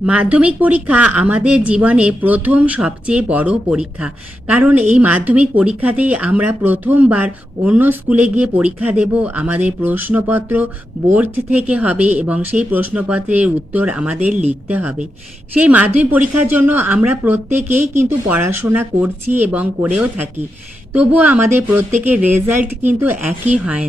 মাধ্যমিক পরীক্ষা আমাদের জীবনে প্রথম সবচেয়ে বড় পরীক্ষা। কারণ এই মাধ্যমিক পরীক্ষাতেই আমরা প্রথমবার অন্য স্কুলে গিয়ে পরীক্ষা দেব, আমাদের প্রশ্নপত্র বোর্ড থেকে হবে এবং সেই প্রশ্নপত্রের উত্তর আমাদের লিখতে হবে। সেই মাধ্যমিক পরীক্ষার জন্য আমরা প্রত্যেকেই কিন্তু পড়াশোনা করছি এবং করেও থাকি। তবুও আমাদের প্রত্যেকের রেজাল্ট কিন্তু একই হয়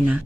না।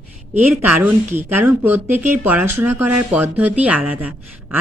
এর কারণ কি? কারণ প্রত্যেকের পড়াশোনা করার পদ্ধতি আলাদা।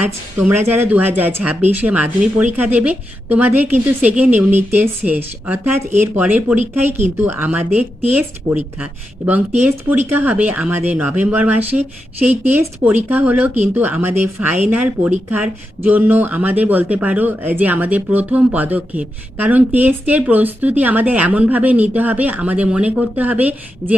আজ তোমরা যারা দু হাজার ছাব্বিশে মাধ্যমিক পরীক্ষা দেবে, তোমাদের কিন্তু সেকেন্ড ইউনিট টেস্ট শেষ। অর্থাৎ এর পরের পরীক্ষাই কিন্তু আমাদের টেস্ট পরীক্ষা। এবং টেস্ট পরীক্ষা হবে আমাদের নভেম্বর মাসে। সেই টেস্ট পরীক্ষা হলো কিন্তু আমাদের ফাইনাল পরীক্ষার জন্য আমাদের বলতে পারো, যে আমাদের প্রথম পদক্ষেপ। কারণ টেস্টের প্রস্তুতি আমাদের এমনভাবে নিতে হবে, আমাদের মনে করতে হবে যে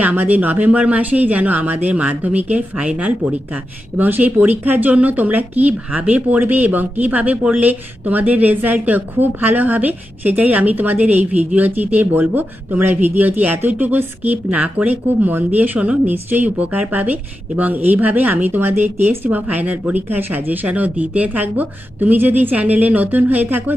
আমাদের নভেম্বর মাসেই যেন আমাদের মাধ্যমিকের ফাইনাল পরীক্ষা। এবং সেই পরীক্ষার জন্য তোমরা কীভাবে পড়বে এবং কীভাবে পড়লে তোমাদের রেজাল্ট খুব ভালো হবে, সেটাই আমি তোমাদের এই ভিডিওটিতে বলব। তোমরা ভিডিওটি এতটুকু স্কিপ না করে খুব মন দিয়ে শোনো, নিশ্চয়ই উপকার পাবে। এবং এইভাবে আমি তোমাদের টেস্ট বা ফাইনাল পরীক্ষার সাজেশনও দিতে থাকব। তুমি যদি চ্যানেলে নতুন হয়ে থাকো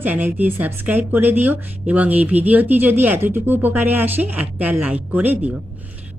চ্যানেলটি সাবস্ক্রাইব করে দিও। এবং এই ভিডিওটি যদি এতটুকু উপকারে আসে, একটা লাইক করে দিও।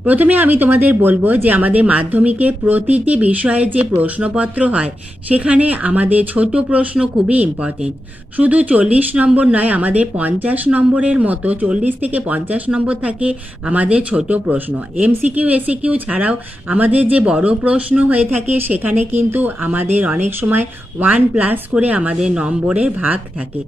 প্রথমে আমি তোমাদের বলব যে আমাদের মাধ্যমিকে প্রতিটি বিষয়ে যে প্রশ্নপত্র হয়, সেখানে আমাদের ছোট প্রশ্ন খুবই ইম্পর্টেন্ট শুধু চল্লিশ নম্বর নয়, আমাদের পঞ্চাশ নম্বরের মতো চল্লিশ থেকে পঞ্চাশ নম্বর থাকে আমাদের ছোট প্রশ্ন। এমসিকিউ এসিকিউ ছাড়াও আমাদের যে বড় প্রশ্ন হয়ে থাকে, সেখানে কিন্তু আমাদের অনেক সময় ওয়ান প্লাস করে আমাদের নম্বরের ভাগ থাকে।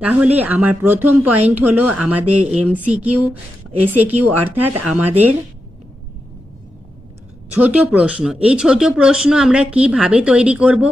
তাহলে আমার প্রথম পয়েন্ট হলো আমাদের এমসিকিউ এসএকিউ অর্থাৎ আমাদের ছোট প্রশ্ন। এই ছোট প্রশ্ন আমরা কীভাবে তৈরি করব?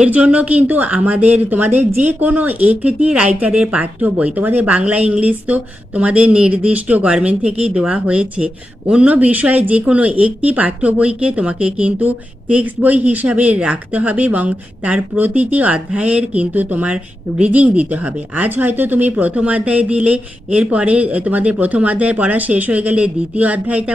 এর জন্য কিন্তু আমাদের, তোমাদের যে কোনো একটি রাইটারের পাঠ্য বই, তোমাদের বাংলা, ইংলিশ তো তোমাদের নির্দিষ্ট গভর্নমেন্ট থেকেই দেওয়া হয়েছে, অন্য বিষয়ে যে কোনো একটি পাঠ্য বইকে তোমাকে কিন্তু টেক্সট বই হিসাবে রাখতে হবে এবং তার প্রতিটি অধ্যায়ের কিন্তু তোমার রিডিং দিতে হবে। আজ হয়তো তুমি প্রথম অধ্যায় দিলে, এরপরে তোমাদের প্রথম অধ্যায় পড়া শেষ হয়ে গেলে দ্বিতীয় অধ্যায়টা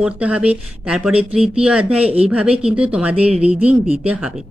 পড়তে হবে, তারপরে তৃতীয় অধ্যায় এইভাবে কিন্তু তোমাদের রিডিং দিতে হবে।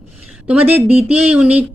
তোমাদের দ্বিতীয় ইউনিট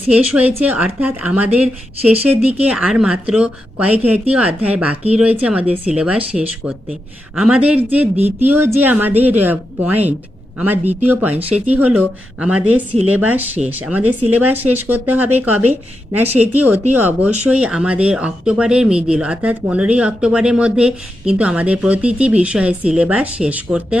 শেষ হয়েছে, অর্থাৎ আমাদের শেষের দিকে আর মাত্র কয়েক হেতীয় অধ্যায় বাকি রয়েছে আমাদের সিলেবাস শেষ করতে। আমাদের যে দ্বিতীয় যে আমাদের পয়েন্ট আমার দ্বিতীয় পয়েন্ট সেটি হলো আমাদের সিলেবাস শেষ। আমাদের সিলেবাস শেষ করতে হবে কবে? না, সেটি অতি অবশ্যই আমাদের অক্টোবরের মিডিল অর্থাৎ পনেরোই অক্টোবরের মধ্যে কিন্তু আমাদের প্রতিটি বিষয়ে সিলেবাস শেষ করতে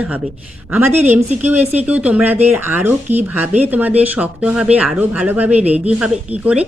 হবে। আমাদের এমসিকিউ এসিকিউ তোমাদের আরও কীভাবে তোমাদের শক্ত হবে আরও ভালোভাবে রেডি হবে, কি করে?